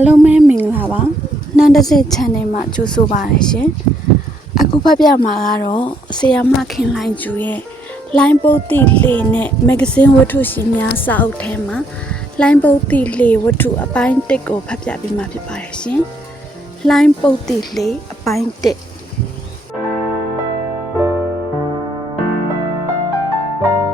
အားလုံးပဲမင်္ဂလာပါနှမ်းတစ်စစ် channel မှာကြိုဆိုပါရရှင်အခုဖတ်ပြမှာကတော့ဆီယာမခင်လိုင်းကျူရဲ့လိုင်းပုတ်တိလေနဲ့မဂ္ဂဇင်းဝတ္ထုရှင်များစာအုပ်ထဲမှာလိုင်းပုတ်တိလေဝတ္ထုအပိုင်း1ကိုဖတ်ပြပေးမှာဖြစ်ပါတယ်ရှင်လိုင်းပုတ်တိလေအပိုင်း1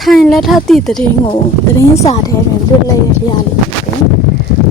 ခိုင်လက်ထပ်သည့်သတင်းကိုသတင်းစာထဲတွင်လွတ်လပ်ရရလိမ့်မယ်ပင်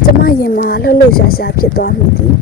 ကျမရင်မှာလှုပ်လှုပ်ရှားရှားဖြစ်သွားမိသည်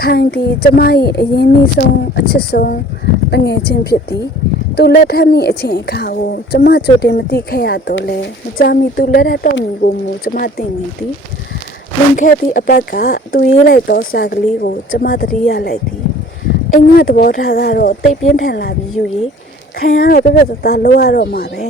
ခိုင်သည်ကျမ၏အရင်နှီးဆုံးအချစ်ဆုံးတငယ်ချင်းဖြစ်သည်သူလက်ထပ်မိအချိန်အခါကိုကျမကြိုတင်မသိခဲ့ရတော့လဲမကြမီသူလက်ထပ်တော့မူကိုမူကျမသိနေသည်လွန်ခဲ့သည့်အပတ်ကသူရေးလိုက်သောစာကလေးကိုကျမသတိရလိုက်သည်အိမ်ကသဘောထားကတော့တိတ်ပြင်းထန်လာပြီးယူရီ ခိုင်ရတော့ပြပြတသားလောက်ရတော့မှာပဲ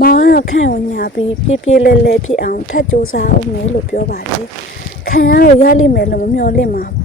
မောင်ကတော့ခန့်ကိုညာပြီးပြပြလဲလဲဖြစ်အောင်ထပ်ကြိုးစားအောင်မယ်လို့ပြောပါတယ်။ခံရတော့ရလိမ့်မယ်လို့မမျှော်လင့်ပါဘူး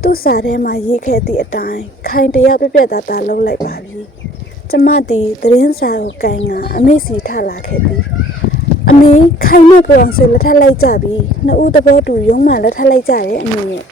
။သူ့စာထဲမှာရေးခဲ့သည့်အတိုင်းခိုင်တယောက်ပြပြသားသားလုံးလိုက်ပါပြီ။ကျမသည်သတင်းစာကိုကင်ကအမေစီထလာခဲ့သည်။အမေခိုင်နဲ့ကိုအောင်ဆွေလက်ထပ်လိုက်ကြပြီ။နှစ်ဦးသဘောတူရုံးမှလက်ထပ်လိုက်ကြတယ်အမေရဲ့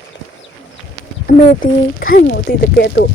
။အမေသည်ခိုင်ကိုတည်တကယ်တော့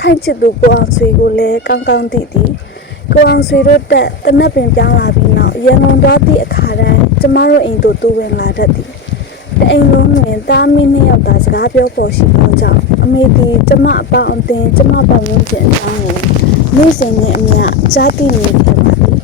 ခိုင်ချစ်သူကိုအောင်ဆွေကိုလည်းကောင်းကောင်းသိသည်။ကိုအောင်ဆွေတို့တက်တနက်ပင်ပြောင်းလာပြီးနောက်ရန်ကုန်သွားသည့်အခါတိုင်းကျမတို့အိမ်သို့တူဝင်လာတတ်သည်တအိမ်လုံးတွင်တားမင်းနှစ်ယောက်သာစကားပြောပေါ်ရှိသောကြောင့်အမေသည်ကျမအပေါင်းအသင်းကျမပေါင်းဝန်းကျင်အကြောင်းကိုနေ့စဉ်နဲ့အမျှကြားသိနေခဲ့ပါသည်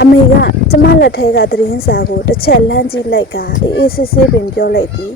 အမေကကျမလက်ထဲကသတင်းစာကိုတစ်ချက်လှမ်းကြည့်လိုက်ကအေးအေးဆေးဆေးပင်ပြောလိုက်သည်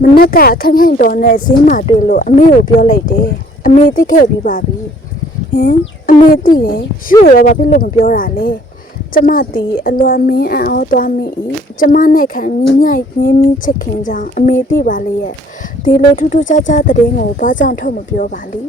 မနက်ကခန့်ခန့်တော်နဲ့ဈေးမှာတွေ့လို့အမေကိုပြောလိုက်တယ် အမေသိခဲ့ပြီးပါပြီဟင်အမေသိတယ်ရှုရဘာဖြစ်လို့မပြောတာလဲကျမတီအလွန်မင်းအံ့ဩသွားမိ၏ကျမနဲ့ခံမြင်းမြိုက်မြင်းမြင်းချစ်ခင်ကြောင့်အမေသိပါလေရဲ့ဒီလိုထူးထူးခြားခြားသတင်းကိုဘာကြောင့်ထုတ်မပြောပါလိ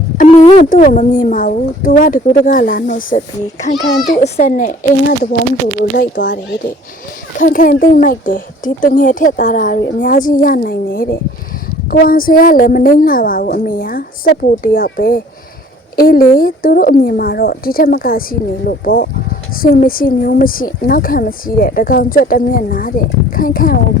အမေကသူ့ကိုမမြင်ပါဘူး။ तू ကတကူတကလာနှုတ်ဆက်ပြီးခံခံသူ့အဆက်နဲ့အိမ်ကသဘောမတူလို့လိုက်သွားတယ်တဲ့။ခံခံသိမ့်လိုက်တယ်။ဒီတငယ်ထက်သားတာတွေအများကြီးရနိုင်တယ်တဲ့။ ကိုအောင်ဆွေကလည်းမနှိမ့်လှပါဘူးအမေကစက်ဖို့တယောက်ပဲ။အေးလေသူတို့အမြင်မှာတော့ဒီထက်မကရှိနေလို့ပေါ့။ဆွေမရှိမျိုးမရှိနောက်ခံမရှိတဲ့တကောင်ကျွတ်တစ်မျက်နာတဲ့။ခိုင်ခန့်ကိုဘ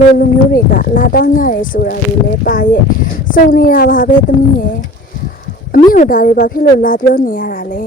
လို့လူမျိုးတွေကလာတောင်းကြရဲဆိုတာတွေလည်းပါရဲ့။စုံနေတာပါပဲသမီးရဲ့။အမေတို့ဒါတွေဘာဖြစ်လို့လာပြောနေရတာလဲ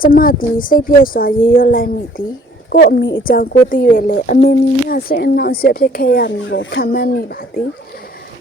ကျမသည်စိတ်ပြည့်စွာရေရောလိုက်မိသည်ကို့အမေအကြောင်းကိုသိရလေအမေမြင်ရစိတ်အနှောင့်အယှက်ဖြစ်ခဲ့ရမည်ကိုခံမှန်းမိပါသည်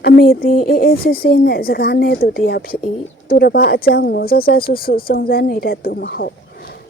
အမေသည်အေးအေးဆေးဆေးနဲ့စကားနဲ့သူတယောက်ဖြစ်၏သူတစ်ပါးအကြောင်းကိုဆက်ဆက်ဆွဆွစုံစမ်းနေတဲ့သူမဟုတ်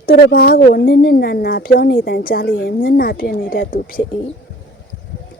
သူတစ်ပါးကိုနစ်နစ်နာနာပြောနေတန်ကြားလျင်မျက်နှာပြနေတဲ့သူဖြစ်၏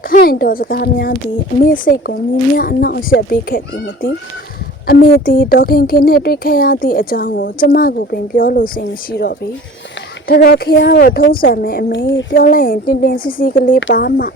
ခိုင်တော်စကားများသည်အမေစိတ်ကိုမြင်မြအနှောင့်အယှက်ပေးခဲ့သည်မသိအမေတီဒေါခင်ခင်နဲ့တွေ့ခဲ့ရသည့်အကြောင်းကိုကျမကပင်ပြောလို့စိတ်မရှိတော့ပြီ။တော်တော်ခေရတော့ထုံးစံမဲ့အမေပြောလိုက်ရင်တင်းတင်းစီစီကလေးပါမှ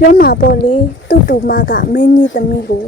ပြောမှာပေါ့လေသူ့တူမကမင်းကြီးသမီးကို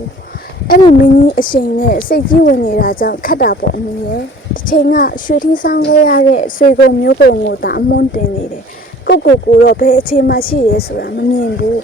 အဲ့ဒီမင်းကြီးအချိန်နဲ့စိတ်ကြီးဝင်နေတာကြောင့်ခတ်တာပေါ့အမေရဲ့တစ်ချိန်ကရွှေထီးဆောင်ခဲ့ရတဲ့ဆွေကုန်မျိုးပုံကိုသာအမွန်းတင်နေတယ်ကိုကိုကိုတော့ဘယ်အချိန်မှရှိရဲဆိုတာမမြင်ဘူး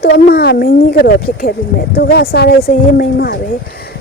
သူအမကမင်းကြီးကတော့ဖြစ်ခဲ့ပြီမဲ့သူကစားလိုက်စရေးမိန်းမပဲ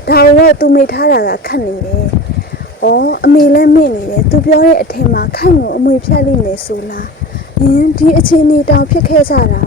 ဒါတော့သူမိထားတာကခတ်နေတယ်။အော်အမေလည်းမေ့နေတယ်သူပြောတဲ့အထင်မှာခိုင်ကိုအမွေဖြတ်လိမ့်မယ်ဆိုလား။ဟင်ဒီအချိန်နေတောင်ဖြစ်ခဲ့ကြတာ哦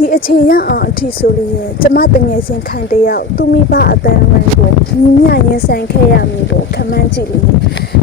ဒီအချိန်ရအောင်အထီဆိုလို့ရဲ့ကျမတငယ်ချင်းခိုင်တယောက်သူမိဘအတန်းဝိုင်းကိုညီမြရင်ဆိုင်ခဲ့ရမည်ကိုခမန်းကြည့်လို့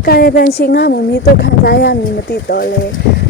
ကာယကံရှင်ကမူမီတို့ခံစားရမည်မသိတော့လဲ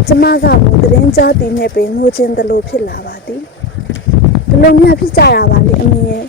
ကျမကမူသတင်းကြားတည်နေပင်ငိုခြင်းတလို့ဖြစ်လာပါသည်ဘယ်လိုများဖြစ်ကြတာပါလဲအမေရဲ့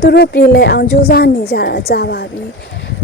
သူတို့ပြေလဲအောင်စူးစမ်းနေကြတာကြာပါပြီ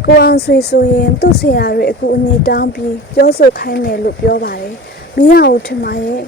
ကိုအောင်ဆွေဆိုရင်သူ့ဆရာတွေအခုအညီတောင်းပြီးပြောဆိုခိုင်းမယ်လို့ပြောပါတယ်မရဘူးထင်ပါရဲ့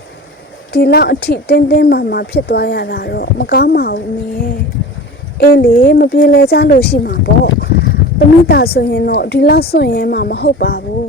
ဒီလောက်အထိတင်းတင်းမာမာဖြစ်သွားရတာတော့မကောင်းပါဘူးအမေရဲ့အေးလေမပြေလဲကြလို့ရှိမှာပေါ့ပမိတာဆိုရင်တော့ဒီလောက်စွန့်ရင်မှမဟုတ်ပါဘူး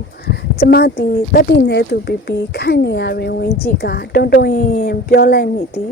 ကျမတီတတိနေသူပြပြခိုင်နေရရင်ဝင်းကြည့်ကတုံတုံရင်ရင်ပြောလိုက်မိသည်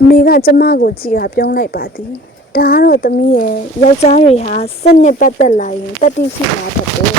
အမေကကျမကိုကြည်ကပြောင်းလိုက်ပါသည်ဒါကတော့သမီးရဲ့ယောက်ျားတွေဟာစက်နဲ့ပတ်သက်လာရင်တတိရှိလာတတ်တယ်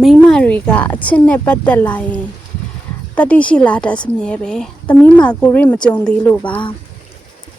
မိန်းမတွေကအချစ်နဲ့ပတ်သက်လာရင် တတိရှိလာတတ်စမြဲပဲသမီးမှာကိုရိမကြုံသေးလို့ပါ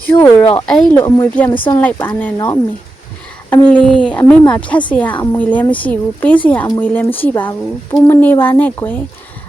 ယူတော့အဲ့လိုအမွေပြတ်မစွန့်လိုက်ပါနဲ့နော်အမေအ အမလီအမေမှာဖြတ်เสียအမွေလည်းမရှိဘူးပေးเสียအမွေလည်းမရှိပါဘူးပူမနေပါနဲ့ကွယ်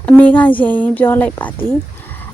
အမေကရေရင်ပြောလိုက်ပါသည်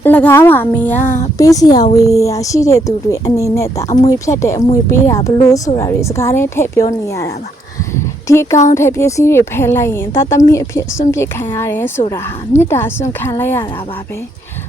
အလကားပါအမေကပေးเสียဝေရရှိတဲ့သူတွေအနေနဲ့ဒါအမွေဖြတ်တဲ့အမွေပေးတာဘလို့ဆိုတာတွေစကားနဲ့ထည့်ပြောနေရတာပါ ဒီအကောင်ထဲပစ္စည်းတွေဖဲလိုက်ရင်တသမီအဖြစ်စွန့်ပစ်ခံရတယ်ဆိုတာဟာမေတ္တာစွန့်ခံလိုက်ရတာပါပဲ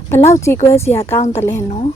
ဘလောက်ကြည်ကွဲစရာကောင်းတယ်လဲနော်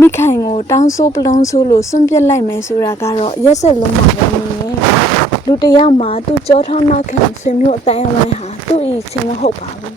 မိခိုင်ကိုတောင်းဆိုးပလုံးဆိုးလို့စွန့်ပစ်လိုက်မယ်ဆိုတာကတော့ရက်စက်လုံးပါပဲနေရင်လူတစ်ယောက်မှာသူ့ကြောထောင်းနောက်ခံဆွေမျိုးအတိုင်းအဝိုင်းဟာသူ့အရေးချင်းမဟုတ်ပါဘူး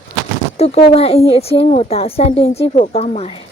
သူကိုယ်ပိုင်အရေးအချင်းကိုသာစံတင်ကြည့်ဖို့ကောင်းပါတယ်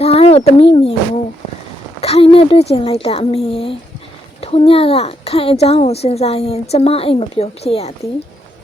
ဒါကတော့တမိမြင်ကိုခိုင်နဲ့တွေ့ကျင်လိုက်တာအမေရဲ့ ထိုညကခိုင်အကြောင်းကိုစဉ်းစားရင် ကျမအိမ်မပျော်ဖြစ်ရသည်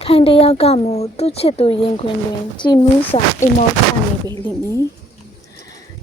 ခိုင်တစ်ယောက်ကမူသူ့ချစ်သူရင်ခွင်တွင် ကြည်မူးစွာအိမ်မောခနေပေလိမ့်မည်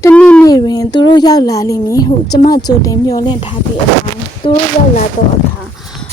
တနေ့နေ့တွင် သူတို့ရောက်လာလိမ့်မည်ဟုကျမကြိုတင်မျှော်လင့်ထားသည့်အတိုင်းသူတို့ရောက်လာသောအခါ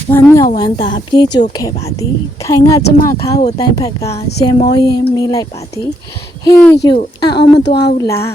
ဝမ်းမြောက်ဝမ်းသာပြေးကြိုခဲ့ပါသည်ခိုင်ကကျမခါကိုတိုင်ဖက်ကရေမောရင်းမေးလိုက်ပါသည်ဟေးယူအံ့ဩမသွားဘူးလား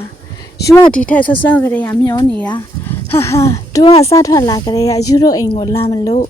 ယူကဒီထက်ဆော့ဆော့ကလေးကမျောနေတာ ဟာဟာတို့ကစထွက်လာကလေးကယူတို့အိမ်ကိုလာမလို့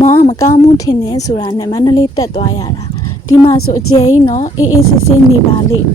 မောင်ကမကောင်းမှုထင်နေဆိုတာနဲ့မန္တလေးတက်သွားရတာဒီမှာဆိုအကျယ်ကြီးနော်အေးအေးဆေးဆေးနေပါလိမ့်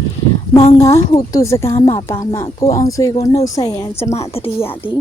မောင်ငါဟုသူစကားမှာပါမှကိုအောင်ဆွေကိုနှုတ်ဆက်ရန်ကျမတတိယသည်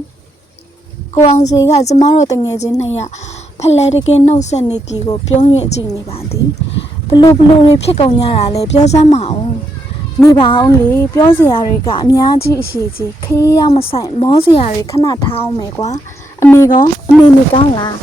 ကိုအောင်ဆွေကကျမတို့တငယ်ချင်းနှစ်ယောက်ဖလဲတကင်းနှုတ်ဆက်နေသည်ကိုပြုံးရွကြည့်နေပါသည်ဘလို့ဘလို့တွေဖြစ်ကုန်ကြတာလဲပြောစမ်းမအောင် နေပါအောင်လေပြောစရာတွေကအများကြီးအရှိကြီးခရီးရောက်မဆိုင်မောစရာတွေခဏထားအောင်မယ်ကွာအမေကအမေနေကောင်းလား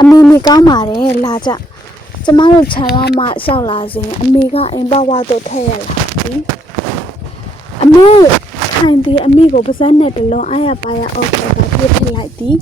အမေနေကောင်းပါတယ်လာကြကျမတို့ခြံရမှရှောက်လာစဉ်အမေကအိမ်ဘဝသို့ထည့်ရလာသည်အမေခိုင်ပြီးအမေကိုပါးစပ်နဲ့တလုံးအားရပါရအော်ခေါ်တာပြစ်ထည့်လိုက်သည်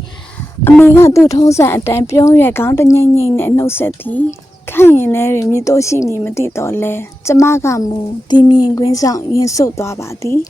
အမေကသူ့ထုံးစံအတိုင်းပြုံးရွက်ကောင်းတငိမ့်ငိမ့်နဲ့နှုတ်ဆက်သည် ခိုင်ရင်လည်းမြည်တော့ရှိမည်မသိတော့လဲကျမကမူဒီမြင်ကွင်းဆောင်ရင်ဆုတ်သွားပါသည်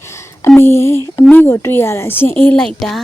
အမေရဲ့အမေကိုတွေ့ရတာရှင်အေးလိုက်တာ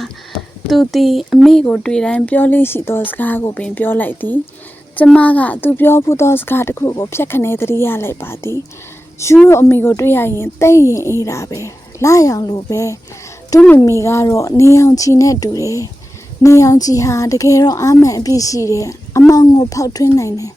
သူသည်အမေကိုတွေ့တိုင်းပြောလေးရှိသောစကားကိုပင်ပြောလိုက်သည်ကျမကသူပြောဖူးသောစကားတစ်ခုကိုဖြတ်ခနဲသတိရလိုက်ပါသည်ယူတို့အမေကိုတွေ့ရရင်တိတ်ရင်အေးတာပဲလာရောင်လိုပဲတို့မမီကတော့နေအောင်ချီနဲ့တူတယ်နေအောင်ချီဟာတကယ်တော့အာမန်အပြစ်ရှိတယ်အမောင်ကိုဖောက်ထွင်းနိုင်တယ်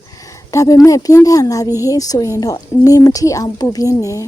ဒါပေမဲ့ပြင်းထန်လာပြီဟေးဆိုရင်တော့နေမထိအောင်ပူပြင်းတယ်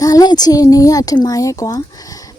ဒါလည်းအခြေအနေရထင်ပါရဲ့ကွာ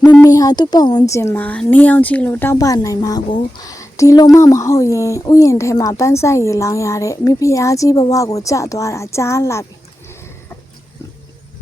မမီဟာသူ့ပတ်ဝန်းကျင်မှာနေအောင်ချီလို့တောက်ပနိုင်မှာကိုဒီလိုမှမဟုတ်ရင်ဥယျာဉ်ထဲမှာပန်းဆိုင်ရီလောင်းရတဲ့မိဖုရားကြီးဘဝကိုကြသွားတာကြားလာပြီ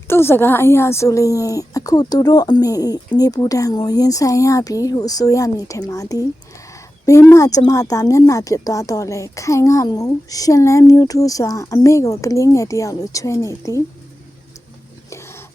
သူ့စကားအရာဆိုလျင်အခုသူတို့အမေ၏နေပူတံကိုရင်ဆိုင်ရပြီဟုဆိုရမည်ထင်ပါသည် ဘေးမှကျမသာမျက်နှာပြစ်သွားတော့လေခိုင်ကမူရှင်လန်းမြူးထူးစွာ အမေကိုကလေးငယ်တစ်ယောက်လိုချွဲနေသည်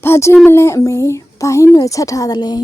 ဘာကျွေးမလဲအမေဘာဟင်းတွေချက်ထားသလဲ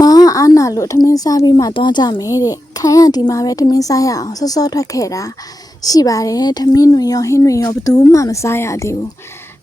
မောင်ကအာနာလို့ထမင်းစားပြီးမှသွားကြမယ်တဲ့ခိုင်ကဒီမှာပဲထမင်းစားရအောင်စောစောထွက်ခဲ့တာရှိပါတယ်ထမင်းတွေရောဟင်းတွေရောဘယ်သူမှမစားရသေးဘူး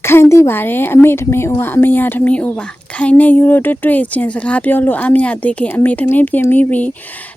ခိုင်သိပါတယ်အမေထမင်းအိုးကအမေရထမင်းအိုးပါခိုင်နဲ့ယူရိုတွေ့တွေ့ချင်းစကားပြောလို့အမရသေးခင်အမေထမင်းပြင်ပြီးပြီး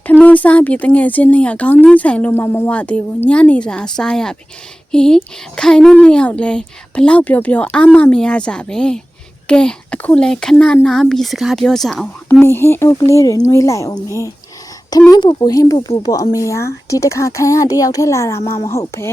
ထမင်းစားပြီးတငယ်ချင်းနှစ်ယောက်ခေါင်းချင်းဆိုင်လို့မှမဝသေးဘူးညနေစာစားရပြီဟီဟီခိုင်တို့နှစ်ယောက်လဲဘလောက်ပြောပြောအာမမရကြပဲကဲအခုလဲခဏနားပြီးစကားပြောကြအောင်အမေဟင်းအိုးကလေးတွေနှွေးလိုက်အောင်မယ်ထမင်းပူပူဟင်းပူပူပေါ့အမေရဒီတစ်ခါခိုင်ရတယောက်ထဲလာတာမှမဟုတ်ပဲ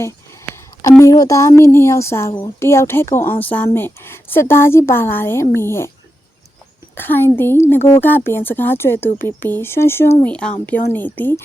အမေတို့သားမီးနှစ်ယောက်စာကိုတယောက်တည်းကုံအောင်စားမဲ့စစ်သားကြီးပါလာတဲ့အမေရဲ့ခိုင်သည်ငကိုကပြင်စကားကြွယ်သူပြီးပြီးရွှွန်းရွှွန်းဝင်အောင်ပြောနေသည်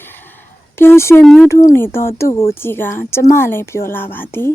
ပျော်ရွှင်မြူးထူးနေသောသူ့ကိုကြည့်ကကျမလည်းပြောလာပါသည်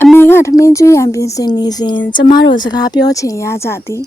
အမေကထမင်းကျွေးရန်ပြင်ဆင်နေစဉ်ကျမတို့စကားပြောချင်ရကြသည်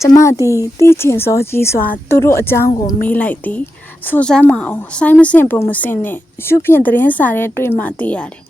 ကျမသည်တိချင်စောကြီးစွာ သူတို့အကြောင်းကိုမေးလိုက်သည်ဆိုစမ်းမအောင်ဆိုင်းမစင့်ပုံမစင့်နဲ့ရှုဖြင့်သတင်းစာထဲတွေ့မှသိရတယ်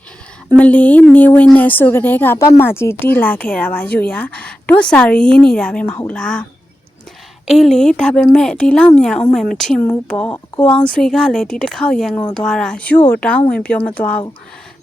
အမလီနေဝင်နေဆိုကြတဲ့ကပတ်မကြီးတီးလာခဲ့တာပါယူရတို့စာရီရင်းနေတာပဲမဟုတ်လားအေးလေဒါပေမဲ့ဒီလောက်မြန်အောင်မယ်မထင်ဘူးပေါ့ကိုအောင်ဆွေကလည်းဒီတစ်ခေါက်ရန်ကုန်သွားတာယူကိုတောင်းဝင်ပြောမသွားဘူး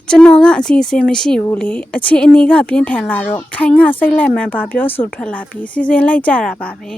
ကျွန်တော်ကအစီအစဉ်မရှိဘူးလေအခြေအနေကပြင်းထန်လာတော့ခိုင်ကစိတ်လက်မှန်ပါပြောဆိုထွက်လာပြီးစီစဉ်လိုက်ကြတာပါပဲ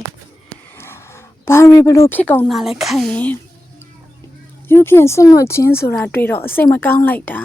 ဘာရီဘလို့ဖြစ်ကုန်တာလဲခိုင်ရင်ယူဖြင့်ဆွန့်လွတ်ခြင်းဆိုတာတွေ့တော့အစိတ်မကောင်းလိုက်တာ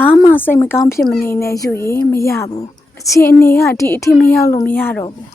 ဘာမှစိတ်မကောင်းဖြစ်မနေနဲ့ယူရင်မရဘူးအခြေအနေကဒီအထိမရောက်လို့မရတော့ဘူး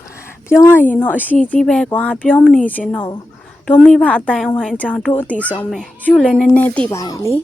ပြောရရင်တော့အရှိကြီးပဲကွာပြောမနေချင်တော့ဘူးဒိုမိဘအတိုင်းအဝိုင်းအကြောင်းတို့အတီဆုံးပဲယူလည်းနည်းနည်းသိပါတယ်လေ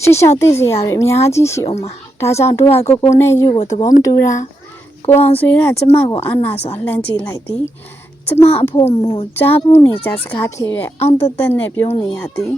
ရှေ့လျှောက်သိစရာတွေအများကြီးရှိအောင်ပါဒါကြောင့်တို့ကကိုကိုနဲ့ယူကိုသဘောမတူတာကိုအောင်ဆွေကကျမကိုအာနာစွာလှမ်းကြည့်လိုက်သည်ကျမအဖို့မူကြားဘူးနေကြစကားဖြစ်ရဲ့အောင်တက်တက်နဲ့ပြုံးနေရသည်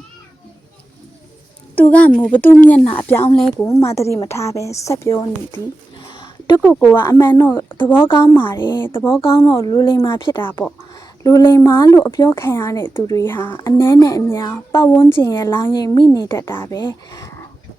သူကမူဘသူမျက်နှာအပြောင်းလဲကိုမတတိမထားပဲဆက်ပြောနေသည်တကုတ်ကိုကအမှန်တော့သဘောကောင်းပါတယ်သဘောကောင်းတော့လူလိမ္မာဖြစ်တာပေါ့လူလိမ်မာလို့အပြောခံရတဲ့သူတွေဟာအနှဲနဲ့အများပတ်ဝန်းကျင်ရဲ့လောင်ရိပ်မိနေတတ်တာပဲ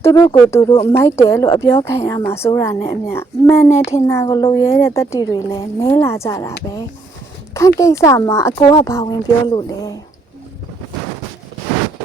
သူတို့ကိုသူတို့မိုက်တယ်လို့အပြောခံရမှာဆိုတာနဲ့အမျှမှန်တယ်ထင်တာကိုလိုရဲတဲ့တတ္တိတွေလည်းနဲလာကြတာပဲခန့်ကိစ္စမှာအကိုကဘာဝင်ပြောလို့လဲ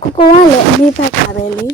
ကိုကိုကလည်းအမိဘက်ကပဲလေ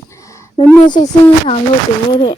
မမေစိတ်ဆင်းရအောင်လုပ်တယ်တဲ့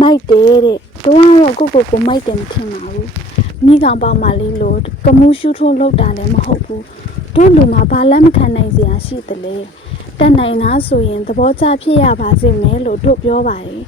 မိုက်တယ်တဲ့တို့ကတော့ကိုကိုကိုမိုက်တယ်မထင်ပါဘူးမိကောင်ပေါမလေးလို့ကမူးရှူထိုးလောက်တာလည်းမဟုတ်ဘူးတို့လူမှာဘာလက်မခံနိုင်စရာရှိသလဲတက်နိုင်လားဆိုရင်သဘောကျဖြစ်ရပါစေမယ်လို့တို့ပြောပါတယ်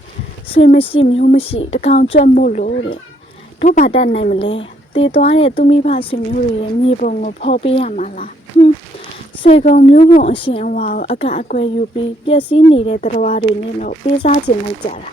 ဆွေမရှိမျိုးမရှိတကောင်ကြွက်မို့လို့တဲ့တို့ဘာတက်နိုင်မလဲတည်သွားတဲ့သူမိဘဆွေမျိုးတွေရဲ့မြေပုံကိုဖော်ပေးရမှာလားဟွန်း စေကုံမျိုးကုံအရှင်အဝါကိုအကအကွယ်ယူပြီးပျက်စီးနေတဲ့တရားတွေနဲ့တော့ပေးစားခြင်းလိုက်ကြတာ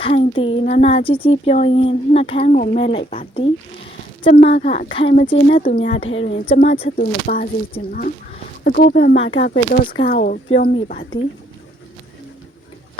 ခိုင်တီနာနာကြီးကြီးပြောရင်းနှက်ခမ်းကိုမဲ့လိုက်ပါသည်ကျမကခိုင်မကျေနပ်သူများထဲတွင် ကျမချက်သူမပါစေချင်ပါအကိုဘက်မှကကွယ်သောစကားကိုပြောမိပါသည်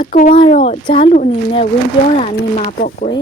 အကိုကတော့ဂျားလူအနေနဲ့ဝင်ပြောတာနေမှာပေါ့ကွယ်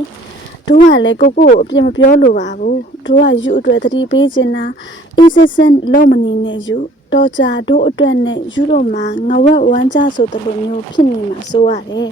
တို့ကလည်းကိုကိုကိုအပြစ်မပြောလိုပါဘူးတို့ကယူအတွက်သတိပေးခြင်းနာအေးစစ်စစ်လုံးမနေနဲ့ယူ တော်ကြတို့အတွက်နဲ့ယူတို့မှာငဝက်ဝမ်းကြဆိုတဲ့လိုမျိုးဖြစ်နေမှာဆိုရတယ်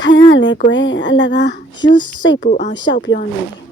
ခံရလဲကွယ်အလကားယူစိတ်ပူအောင်ရှောက်ပြောနေတယ်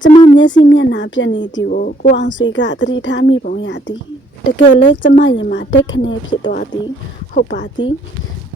ကျမမျက်စိမျက်နှာပြက်နေသည်ကိုကိုအောင်ဆွေကသတိထားမိပုံရသည်တကယ်လဲကျမရင်မှာတက်ခနဲဖြစ်သွားသည်ဟုတ်ပါသည်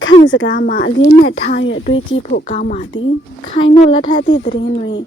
ခိုင်စကားမှာအလေးနဲ့ထားရတွေးကြည့်ဖို့ကောင်းပါသည်ခိုင်တို့လက်ထက်သည့်သတင်းတွင်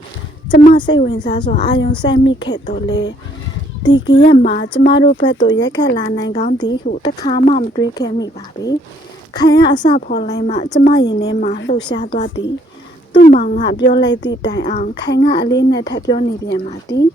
ကျမစိတ်ဝင်စားစွာအာယုံစိုက်မိခဲ့တော်လဲ ဒီကရက်မှာကျမတို့ဘက်သို့ရက်ခတ်လာနိုင်ကောင်းသည်ဟုတခါမှမတွေးခဲ့မိပါပေခိုင်ရအစဖော်လိုက်မှကျမရင်ထဲမှာလှုပ်ရှားသွားသည်သူ့မောင်ကပြောလိုက်သည့်တိုင်အောင်ခိုင်ကအလေးနဲ့ထပ်ပြောနေပြန်ပါသည်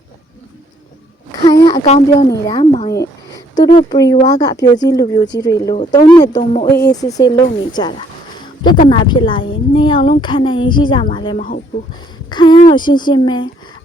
ခိုင်ကအကောင်းပြောနေတာမောင်ရဲ့သူတို့ပရီဝါကအပြိုကြီးလူပြိုကြီးတွေလို့သုံးနှစ်သုံးမအေးအေးဆေးဆေးလုပ်နေကြတာပြဿနာဖြစ်လာရင်နှစ်ယောက်လုံးခံနိုင်ရင်ရှိကြမှာလည်းမဟုတ်ဘူးခိုင်ကတော့ရှင်းရှင်းပဲ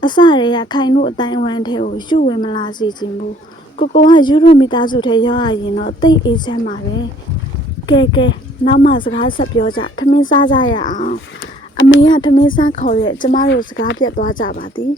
အစရေကခိုင်တို့အတိုင်းအဝန်းထဲကိုယူဝင်မလာစေချင်ဘူးကိုကိုကယူတို့မိသားစုထဲရောက်ရရင်တော့တိတ်အေးချမ်းပါပဲကဲကဲနောက်မှစကားဆက်ပြောကြထမင်းစားကြရအောင်အမေကထမင်းစားခေါ်ရဲ့ကျမတို့စကားပြတ်သွားကြပါသည်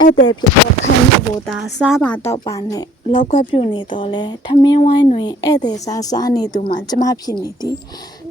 ဧည့်သည်ဖြစ်တော့ခိုင်ရဖို့သာစားပါတော့ပါနဲ့လောက်ခွက်ပြုတ်နေတော့လဲထမင်းဝိုင်းတွင်ဧည့်သည်စားစားနေသူမှကျမဖြစ်နေသည်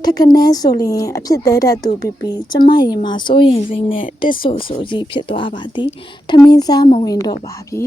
ထက်ခနဲဆိုလျင်အဖြစ်သေးတတ်သူပြီးပြီးကျမရင်မှာစိုးရင်စိမ့်နဲ့တစ်ဆူဆူကြီးဖြစ်သွားပါသည်ထမင်းစားမဝင်တော့ပါပြီ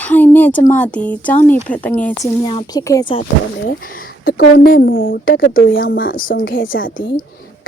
ခိုင်နဲ့ကျမသည်ကျောင်းနေဖက်တငယ်ချင်းများဖြစ်ခဲ့ကြတော့လေအကိုနဲ့မူတက္ကသိုလ်ရောက်မှဆုံးခဲ့ကြသည်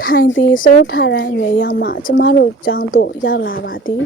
ခိုင်သည်စိုးထရန်အရွယ်ရောက်မှကျမတို့ကျောင်းသို့ရောက်လာပါသည်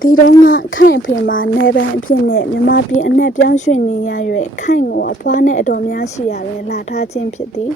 ဒီတော့ကခိုင်အဖေမှာနေပန်းအဖြစ်နဲ့မြမပြည်အနှက်ပြောင်းရွှေ့နေရ၍ခိုင်ကိုအဖွားနဲ့အတော်များရှိရတွင်လာထားခြင်းဖြစ်သည်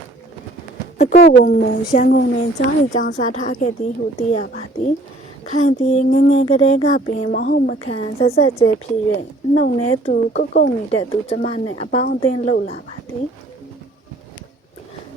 အကိုကမူရန်ကုန်တွင်ကျောင်း၏ကျောင်းစားထားခဲ့သည်ဟုသိရပါသည်ခိုင်သည်ငယ်ငယ်ကလေးကပင်မဟုတ်မခံဆက်ဆက်ကျဲဖြစ်၍နှုတ်နဲသူကုတ်ကုတ်နေတဲ့သူကျမနဲ့အပေါင်းအသင်းလှုပ်လာပါသည်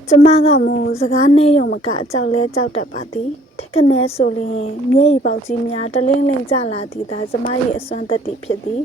ကျမကမူစကားနဲ့ယုံမကအကြောက်လဲကြောက်တတ်ပါသည်ထက်ခနဲဆိုလျင်မျက်ရည်ပေါက်ကြီးများတလင်းလင်းကျလာသည်သာကျမ၏အစွမ်းသက်တည်ဖြစ်သည်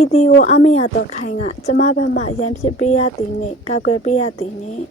ဤဒီကိုအမရတော့ခိုင်ကကျမဘက်မှရန်ဖြစ်ပေးရသည်နှင့်ကောက်ွယ်ပေးရသည်နှင့်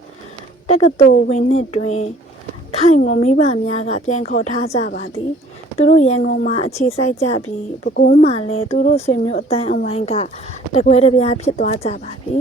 တက္ကသိုလ်ဝင်နှစ်တွင်ခိုင်ကိုမိဘများကပြန်ခေါ်ထားကြပါသည်သူတို့ရန်ကုန်မှာအခြေစိုက်ကြပြီးပဲခူးမှာလည်းသူတို့ဆွေမျိုးအတိုင်းအဝိုင်းကတကွဲတပြားဖြစ်သွားကြပါပြီ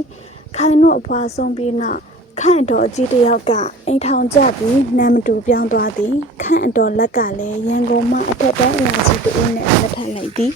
ခိုင်တို့အဖွာဆုံးပြီးနောက် ခိုင်တော်အကြီးတစ်ယောက်ကအိမ်ထောင်ကြပြီးနာမတူပြောင်းသွားသည်ခိုင်အတော်လက်ကလည်းရန်ကုန်မှာအထက်တန်းအရာရှိတူဦးနဲ့လက်ထပ်လိုက်သည်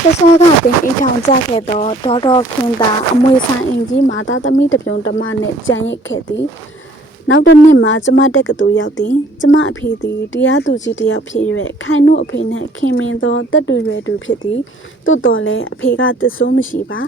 ဆစောကတင်အိမ်ထောင်ကြခဲ့သောဒေါ်တော်ခင်သာအမွေဆိုင်အင်ကြီးမှာသာသမီတစ်ပြုံတစ်မနဲ့ကြံရစ်ခဲ့သည် နောက်တစ်နှစ်မှာကျမတက်ကတူရောက်သည်ကျမအဖေသည်တရားသူကြီးတစ်ယောက်ဖြစ်၍ခိုင်တို့အဖေနှင့်ခင်မင်သောတက်တူရွယ်သူဖြစ်သည်သို့တော်လည်းအဖေကတဆိုးမရှိပါ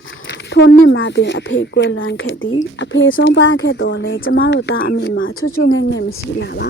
ထိုနှစ်မှာပင်အဖေကွယ်လွန်ခဲ့သည်အဖေဆုံးပါခဲ့တော်လဲကျမတို့သားအမိမှာချွတ်ချွတ်ငဲ့ငဲ့မရှိလာပါ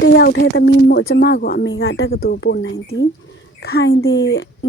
တယောက်တည်းသမီးမို့ကျမကိုအမေကတက္ကသိုလ်ပို့နိုင်သည်ခိုင်သည်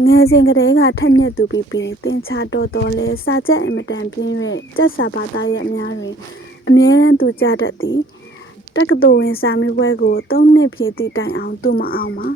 ငယ်စဉ်ကတည်းကထက်မြက်သူပြီးပြီးတင်ချာတော်တော်လဲစာချက်အင်မတန်ပြင်း၍စက်စာဘာသားရဲ့အများတွင် အမြဲတမ်းသူကြတတ်သည်တက္ကသိုလ်ဝင်စာမေးပွဲကို၃နှစ်ပြည့်သည့်တိုင်အောင်သူမအောင်ပါ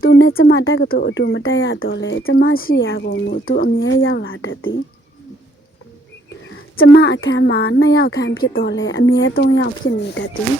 သူနဲ့ကျမတက္ကသိုလ်အတူမတက်ရတော့လဲကျမရှိရာကိုမူသူအမြဲရောက်လာတတ်သည်ကျမအခန်းမှာနှစ်ယောက်ခန်းဖြစ်တော်လဲအမြဲသုံးယောက်ဖြစ်နေတတ်သည်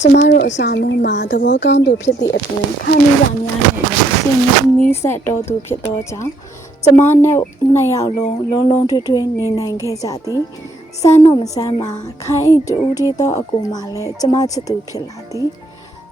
ကျမတို့အစာမုန်းမှာသဘောကောင်းသူဖြစ်သည့်အပြင်ခန်းနီးပါများနဲ့ရှင်နီးဆက်တော်သူဖြစ်သောကြောင့်ကျမနဲ့နှစ်ယောက်လုံးလုံးလုံးထွေးထွေးနေနိုင်ခဲ့ကြသည် စမ်းတော့မစမ်းမှာခိုင်ဤတူဦးတီသောအကူမှလည်းကျမချစ်သူဖြစ်လာသည်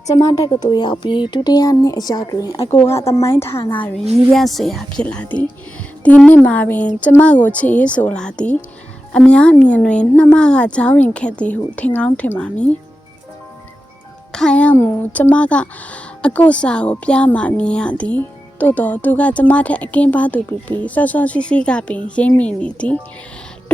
ကျမတက္ကသိုလ်ရောက်ပြီးဒုတိယနှစ်အရောက်တွင် အကိုကသမိုင်းဌာနတွင်ညီပြဆရာဖြစ်လာသည်ဒီနှစ်မှာပင် ကျမကိုချစ်ရေးဆိုလာသည်အများအမြင်တွင်နှမကကြောင်းရင်ခဲ့သည်ဟုထင်ကောင်းထင်ပါမည်ခိုင်ရမူကျမကအကုတ်စာကိုပြမှမြင်ရသည်သို့တော်သူကကျမထက်အကင်းပါသူပြီးပြီးဆော့ဆော့စီးစီးကပင်ရိမ့်မိနေသည်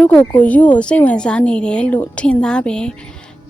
တို့ကိုကိုယူကိုစိတ်ဝင်စားနေတယ်လို့ထင်သားပင်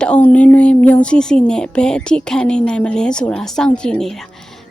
တအုံနွင်းနွင်းမြုံစီစီနဲ့ဘယ်အထိခံနေနိုင်မလဲဆိုတာစောင့်ကြည့်နေတာ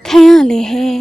ခံရလေဟဲ့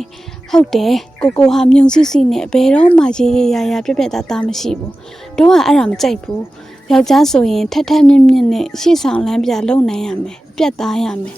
ဟုတ်တယ်ကိုကိုဟာမြုံစီစီနဲ့ဘယ်တော့မှရေးရေးရရပြက်ပြက်သားသားမရှိဘူးတို့ကအဲ့ဒါမကြိုက်ဘူးယောက်ျားဆိုရင်ထက်ထက်မြင့်မြင့်နဲ့ရှေ့ဆောင်လမ်းပြလုံနိုင်ရမယ်ပြတ်သားရမယ်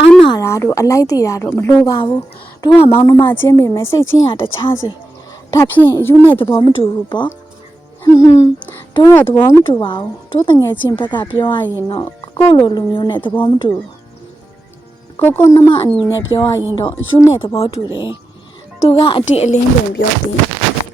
အာနာတာတို့အလိုက်တည်တာတို့မလိုပါဘူးတို့ကမောင်နှမချင်းပေမဲ့စိတ်ချင်းရတခြားစီဒါဖြင့်ယူနဲ့သဘောမတူဘူးပေါ့ ဟွန်းဟွန်းတို့တော့သဘောမတူပါဘူးတို့တငယ်ချင်းဘက်ကပြောရရင်တော့ကိုယ့်လိုလူမျိုးနဲ့သဘောမတူဘူးကိုကိုနှမအနီနဲ့ပြောရရင်တော့ယူနဲ့သဘောတူတယ်သူကအတိအလင်းပင်ပြောသည်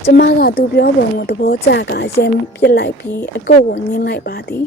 ကျမကသူပြောပုံကိုသဘောကျကရင်ပြစ်လိုက်ပြီးအကုတ်ကိုညှင်းလိုက်ပါသည်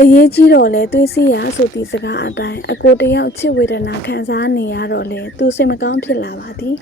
အရေးကြီးတော့လဲသွေးစီရဆိုသည့်စကားအတိုင်းအကိုတယောက်ချစ်ဝေဒနာခံစားနေရတော့လဲသူစိတ်မကောင်းဖြစ်လာပါသည်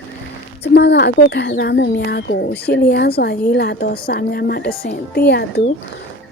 ကျမကအကုတ်ခံစားမှုများကိုရှီလျားစွာရေးလာသောစာများမှတဆင့်သိရသူ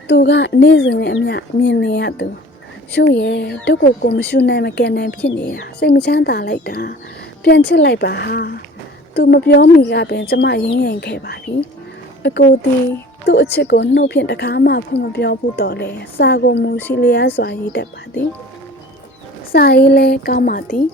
သူကနေ့စဉ်နဲ့အမျှမြင်နေရသူရှုရဲ့တုတ်ကိုကိုမရှုနိုင်မကယ်နိုင်ဖြစ်နေတာစိတ်မချမ်းသာလိုက်တာပြန်ချစ်လိုက်ပါဟာသူမပြောမိကပင်ကျမရင်းရင်ခဲ့ပါပြီအကိုတီသူ့အချစ်ကိုနှုတ်ဖြင့်တကားမှဖွင့်မပြောဘူးတော့လေစာကိုမူရှိလျားစွာရေးတတ်ပါသည်စာရေးလဲကောင်းပါသည်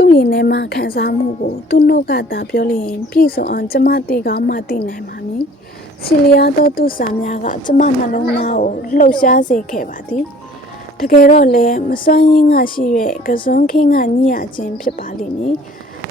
သူ့ရင်ထဲမှခံစားမှုကိုသူ့နှုတ်ကသာပြောလျင်ပြည့်စုံအောင်ကျမသိကောင်းမှသိနိုင်ပါမည်စီလျားသောသူ့စာများကကျမနှလုံးသားကိုလှုပ်ရှားစေခဲ့ပါသည်တကယ်တော့လေမစွမ်းရင်းကရှိ၍ကစွန်းခင်းကညှိရခြင်းဖြစ်ပါလိမ့်မည်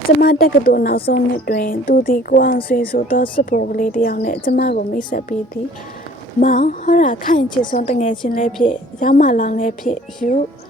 ကျမတက္ကသိုလ်နောက်ဆုံးနှစ်တွင်သူသည်ကိုအောင်ဆွေဆိုသောစစ်ဖို့ကလေးတစ်ယောက်နဲ့ကျမကိုမိတ်ဆက်ပြီးသည်။မောင်ဟောတာခိုင်ချစ်ဆုံးတငယ်ချင်းလည်းဖြစ်ရောက်မလောင်လည်းဖြစ်ယူစ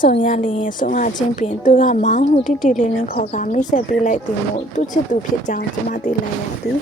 ဆုံရလျင်ဆုံးအချင်းပင်သူကမောင်ဟုတိတိလေးလေးခေါ်ကမိတ်ဆက်ပေးလိုက်သည်မို့သူချစ်သူဖြစ်ကြောင်းကျမသိလိုက်ရသည်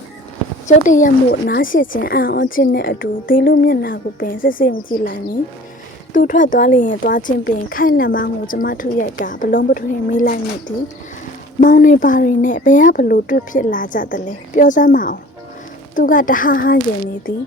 ။ကျုပ်တရက်မှုနားရှိခြင်းအံ့ဩခြင်းနဲ့အတူဒီလူမျက်နှာကိုပင်စစ်စစ်မကြည့်လိုက်မည်။သူထွက်သွားလျင်သွားချင်းပင်ခိုင်လံမောင်းကိုကျမထုရိုက်ကဘလုံးပထွင်မေးလိုက်မိသည်မောင်နေပါရီနဲ့ဘယ်ကဘလို့တွေ့ဖြစ်လာကြသလဲပြောစမ်းမအောင်သူကတဟဟရင်နေသည်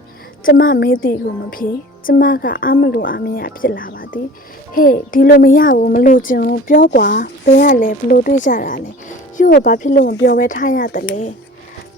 ကျမမေးသည်ကိုမဖြေ ကျမကအာမလို့အာမရဖြစ်လာပါသည်ဟေ့ဒီလိုမရဘူးမလို့ချင်ဘူးပြောကွာဘယ်ကလဲဘလို့တွေ့ကြတာလဲယူကိုဘာဖြစ်လို့မပြောဘဲထားရတယ်လဲ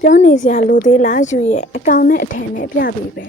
ပြောနေစရာလိုသေးလားယူရဲ့အကောင်နဲ့အထန်နဲ့ပြပြီပဲ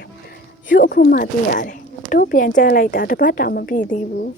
ယူအခုမှသိရတယ်တို့ပြန်ကြက်လိုက်တာတပတ်တောင်မပြည့်သေးဘူး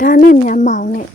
ဒါနဲ့မြန်မောင်နဲ့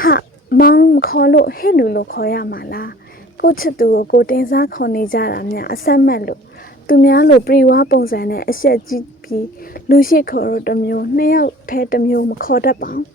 ဟာမောင်မခေါ်လို့ဟဲ့လူလို့ခေါ်ရမှာလားကိုချစ်သူကိုကိုတင်စားခေါ်နေကြတာများအဆက်မက်လို့သူများလိုပြေဝါပုံစံနဲ့အဆက်ကြီး ပြီးလူရှိခေါ်တော့တစ်မျိုးနှစ်ယောက်ထဲတစ်မျိုးမခေါ်တတ်ပါဘူး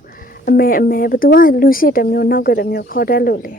အမေအမေဘသူကလူရှိတစ်မျိုးနောက်ကတစ်မျိုးခေါ်တတ်လို့လေ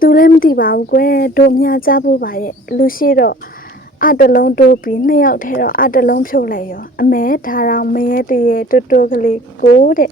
သူလည်းမသိပါဘူးကွယ်တို့မြားကြဖို့ပါရဲ့လူရှိတော့အတလုံးတိုးပြီးနှစ်ယောက်ထဲတော့အတလုံးဖြုတ်လိုက်ရောအမဲဒါတော့မရဲတရဲတူတူကလေးကိုတဲ့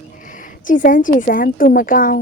ကြည်စမ်းကြည်စမ်းသူမကောင်း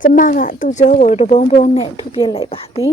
ကျမကသူ့ကြောကိုတပုံးပုံးနဲ့ထုပစ်လိုက်ပါသည်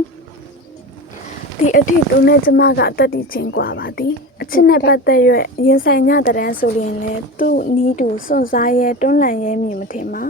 ဒီအထိသူနဲ့ကျမကအသက်တည်ချင်းกว่าပါသည်အချစ်နဲ့ပတ်သက်ရွက်ရင်ဆိုင်ညတဲ့တန်းဆိုရင်လေသူ့နီးတူစွန့်စားရဲတွန်းလှန်ရဲမြင်မထင်ပါ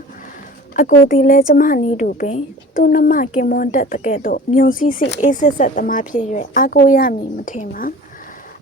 အကိုတီလဲကျမနီးတူပင်သူ့နှမကင်မွန်တက်တကဲ့သို့မြုံစီစီအေးဆက်ဆက်သမားဖြစ်၍အာကိုရမည်မထင်ပါ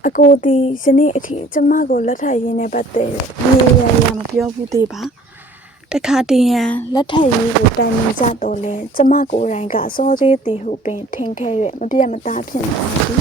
အကိုတီယနေ့အထိကျမကိုလက်ထပ်ရင်းနဲ့ပတ်သက်၍ရေရရမပြောဘူးသေးပါ တခါတည်းရန်လက်ထပ်ရေးကိုတိုင်ပင်ကြတော့လဲကျမကိုယ်တိုင်ကစောသေးသည်ဟုပင်ထင်ခဲ့၍မပြတ်မသားဖြစ်နေပါသည်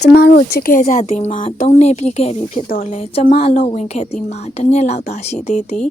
ကျမတို့ချစ်ခဲ့ကြသည်မှာ၃နှစ်ပြည့်ခဲ့ပြီဖြစ်တော့လဲကျမအလုပ်ဝင်ခဲ့သည်မှာတစ်နှစ်လောက်သာရှိသေးသည်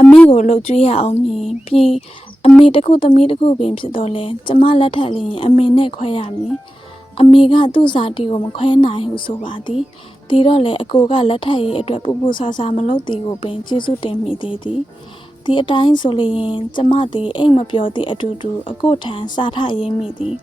အမေကိုလှုပ်ကြွေးရအောင်မြင်ပြီးအမေတစ်ခုသမီးတစ်ခုပင်ဖြစ်တော့လဲကျမလက်ထက်လျင်အမေနဲ့ခွဲရမည်အမေကသူ့စာတီကိုမခွဲနိုင်ဟုဆိုပါသည် ဒီတော့လေအကိုကလက်ထက်ရေးအတွက်ပူပူဆာဆာမလုပ်သည်ကိုပင်ကျေးဇူးတင်မိသေးသည်ဒီအတိုင်းဆိုလျင်ကျမသည်အိမ်မပြောသည့်အတူတူအကိုထံစာထရေးမိသည်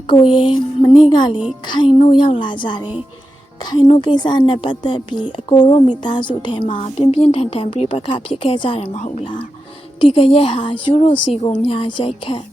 အကိုရဲ့မနေ့ကလေခိုင်တို့ရောက်လာကြတယ်။ခိုင်တို့ကိစ္စနဲ့ပတ်သက်ပြီးအကိုတို့မိသားစုထဲမှာပြင်းပြင်းထန်ထန်ပြိပခဖြစ်ခဲ့ကြတယ်မဟုတ်လား။ဒီကရက်ဟာယူရိုစီကိုများရိုက်ခတ်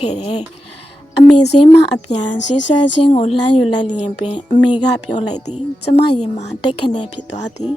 တော်နဲ့တွေ့ခဲ့တယ်။အမေစင်းမအပြန်ဈေးဆွဲခြင်းကိုလှမ်းယူလိုက်လျင်ပင်အမေကပြောလိုက်သည်ကျမရင်မှာတိတ်ခနဲဖြစ်သွားသည်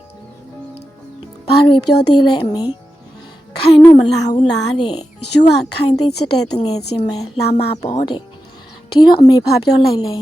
။ဘာတွေပြောသေးလဲအမေ။ခိုင်တို့မလာဘူးလားတဲ့။ယူကခိုင်သိချစ်တဲ့တငယ်ချင်းပဲလာမှာပေါ့တဲ့။ဒီတော့အမေဖာပြောလိုက်လဲ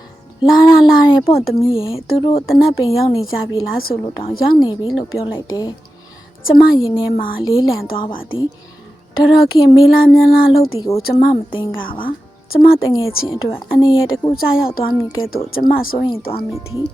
။လာလာလာတယ်ပေါ့သမီးရဲ့သူတို့တနတ်ပင်ရောက်နေကြပြီလားဆိုလို့တောင်ရောက်နေပြီလို့ပြောလိုက်တယ်။ကျမရင်ထဲမှာလေးလံသွားပါသည်။ တော်တော်ခင်မေးလာမြန်လာလို့တီကိုကျမမသိင်္ကာပါကျမတငယ်ချင်းအတွက်အနေရတစ်ခုကြားရောက်သွားမိကဲ့သို့ကျမစိုးရင်သွားမိသည်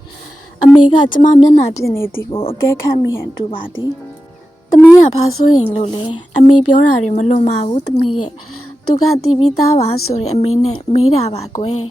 အမေကကျမမျက်နှာပြစ်နေသည်ကိုအကဲခတ်မိဟန်တူပါသည်သမီးကဘာစိုးရင်လို့လဲအမေပြောတာတွေမလွန်ပါဘူးသမီးရဲ့သူကတီးပြီးသားပါဆိုတဲ့အမေနဲ့မေးတာပါကွယ်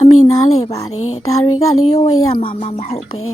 အမေနားလဲပါတယ်ဒါတွေကလျှို့ဝဲရမှာမမဟုတ်ပဲ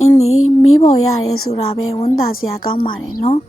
အင်းလီမေးပေါ်ရတယ်ဆိုတာပဲဝန်တာစရာကောင်းပါတယ်နော်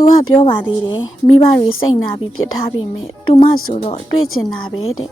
သူကပြောပါသေးတယ်မိဘတွေစိတ်နာပြီးပြစ်ထားပြီမဲ့တူမဆိုတော့တွေ့ချင်တာပဲတဲ့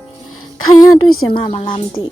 ခိုင်ရတွေ့ချင်မှမလားမသိ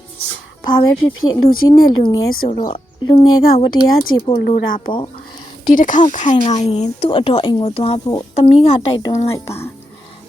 ဘာပဲဖြစ်ဖြစ်လူကြီးနဲ့လူငယ်ဆိုတော့လူငယ်ကဝတရားကြည့်ဖို့လိုတာပေါ့ဒီတစ်ခါခိုင်လာရင် သူ့အတော်အိမ်ကိုသွားဖို့သမီးကတိုက်တွန်းလိုက်ပါ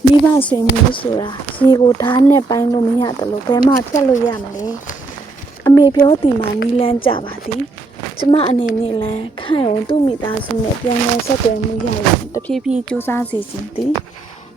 မိဘဆွေမျိုးဆိုတာရေကိုဓာတ်နဲ့ပိုင်းလို့မရတယ်လို့ဘယ်မှဖြတ်လို့ရမလဲအမေပြောတီမှာနီလန်းကြပါသည် ကျမအနေနဲ့လည်းခိုင်အောင်သူ့မိသားစုနဲ့ပြန်လည်ဆက်သွယ်မှုရရင်တဖြည်းဖြည်းစူးစမ်းစီစဉ်သည်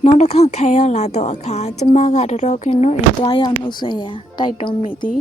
နောက်တစ်ခါခံရောက်လာတော့အခါကျမကတော်တော်ခင်တို့ရင်တွားရောက်နှုတ်ဆက်ရန်တိုက်တွန်းမိသည်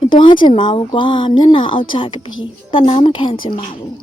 မတွားချင်ပါဘူးကွာမျက်နှာအောက်ချကပြီးတနာမခံချင်ပါဘူး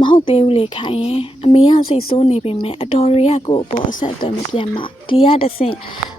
မဟုတ်သေးဘူးလေခိုင်ရင်အမေကစိတ်ဆိုးနေပေမဲ့အတော်တွေကကိုယ့်အပေါ်အဆက်အသွယ်မပြတ်မှဒီရတစ်ဆင့်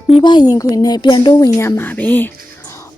မိဘရင်ခွင်နဲ့ပြန်တိုးဝင်ရမှာပဲ။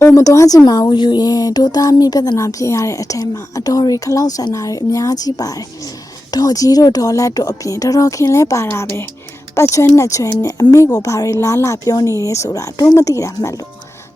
အိုမသွားချင်ပါဘူးယူရဲ့ဒိုသားမိပြဿနာဖြစ်ရတဲ့အထက်မှာအတော်ရီခလောက်ဆန္ဒတွေအများကြီးပါတယ်။ဒေါ်ကြီးတို့ဒေါ်လက်တို့အပြင်တော်တော်ခင်လဲပါတာပဲ။ပတ်ချွဲနှစ်ချွဲနဲ့အမေကိုဘာတွေလားလာပြောနေရဲဆိုတာတို့မသိတာမှတ်လို့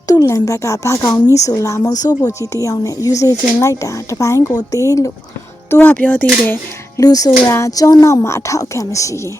သူ့လန်ဘက်ကဘာကောင်ကြီးဆိုလာမဟုတ်ဆိုးဖို့ကြီးတယောက်နဲ့ယူစေခြင်းလိုက်တာတပိုင်းကိုသေးလို့သူကပြောသေးတယ်လူဆိုတာကြောနောက်မှာအထောက်အခံမရှိရင်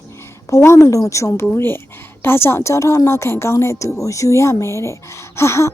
ဘဝမလုံခြုံဘူးတဲ့ဒါကြောင့်ကြောထောက်နောက်ခံကောင်းတဲ့သူကိုယူရမယ်တဲ့ဟာဟာ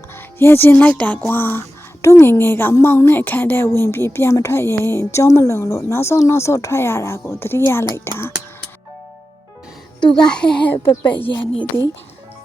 ရဲချင်းလိုက်တာကွာတို့ငယ်ငယ်ကမှောင်တဲ့အခန်းထဲဝင်ပြီးပြန်မထွက်ရင်ကြောမလုံလို့နောက်ဆုံးနောက်ဆုံးထွက်ရတာကိုသတိရလိုက်တာသူကဟဲဟဲပက်ပက်ရဲနေသည်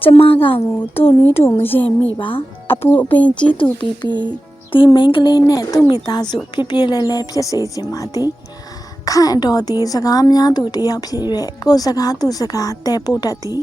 ကျမကမူသူ့နီးတူမရင်မိပါ အပူအပင်ကြီးသူပြီးပြီးဒီမိန်းကလေးနဲ့သူ့မိသားစုပြပြလဲလဲဖြစ်စေခြင်းပါသည်ခန့်အတော်သည်စကားများသူတယောက်ဖြစ်၍ကိုယ်စကားသူစကားတဲပို့တတ်သည်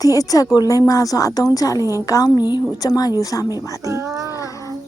ဒီအချက်ကိုလိမ္မာစွာအသုံးချလျင်ကောင်းမည်ဟုကျမယူဆမိပါသည်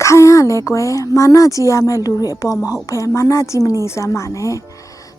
ခိုင်ရလဲကွယ်မာနကြီးရမဲ့လူတွေအပေါ်မဟုတ်ဘဲမာနကြီးမနေစမ်းပါနဲ့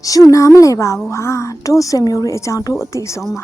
ရှုနားမလဲပါဘူးဟာတို့ဆွေမျိုးတွေအကြောင်းတို့အတိဆုံးပါ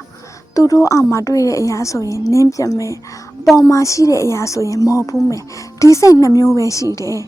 သူတို့အောက်မှာတွေ့တဲ့အရာဆိုရင်နင်းပြမဲ့အပေါ်မှာရှိတဲ့အရာဆိုရင်မော်ဖူးမယ်ဒီစိတ်နှမျိုးပဲရှိတယ်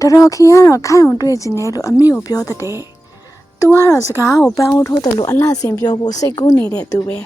တော်တော်ခင်ကတော့ခိုင်အောင်တွေ့ကျင်တယ်လို့အမေကိုပြောတဲ့ तू ကတော့စကားကိုပန်းအိုးထိုးတယ်လို့အလှဆင်ပြောဖို့စိတ်ကူးနေတဲ့သူပဲ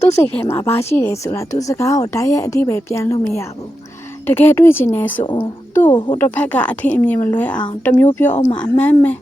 သူ့စိတ်ထဲမှာဘာရှိတယ်ဆိုတာ तू စကားကိုဓာတ်ရိုက်အတိပဲပြန်လို့မရဘူးတကယ်တွေ့ချင်နေဆိုအောင်သူ့ကိုဟိုတစ်ဖက်ကအထင်အမြင်မလွဲအောင်တစ်မျိုးပြောအောင်မှအမှန်ပဲ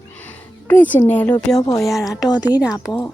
တွေ့ချင်တယ်လို့ပြောဖို့ရတာတော်သေးတာပေါ့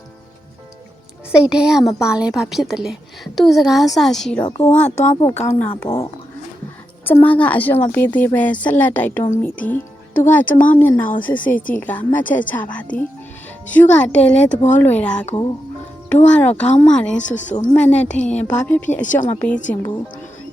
စိတ်ထဲကမပါလဲဘာဖြစ်တယ်လဲသူစကားအဆရှိတော့ကိုကသွားဖို့ကောင်းတာပေါ့ကျမကအလျှော့မပေးသေးပဲဆက်လက်တိုက်တွန်းမိသည်သူကကျမမျက်နှာကိုစစ်စစ်ကြည့်ကမှတ်ချက်ချပါသည်ယူကတဲလဲသဘောလွယ်တာကို တို့ကတော့ခေါင်းမာတယ်ဆူဆူမှန်နဲ့ထင်ရင်ဘာဖြစ်ဖြစ်အလျှော့မပေးခြင်းဘူး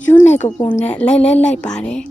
ယူနဲ့ကိုကိုနဲ့လိုက်လဲလိုက်ပါတယ်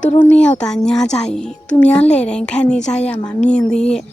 သူတို့နှစ်ယောက်သာညားကြရင်သူများလဲတိုင်းခံနေကြရမှာမြင်သေးရဲ့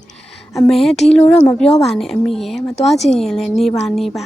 အမဲဒီလိုတော့မပြောပါနဲ့အမိရဲ့မသွားချင်ရင်လည်းနေပါနေပါ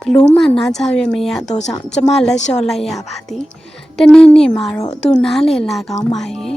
ဘလို့မှနားချရွေမရတော့ကြောင့်ကျမလက်လျှော့လိုက်ရပါသည်တနေ့နေ့မှာတော့သူနားလေလာကောင်းပါရဲ့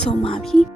လှိုင်းပု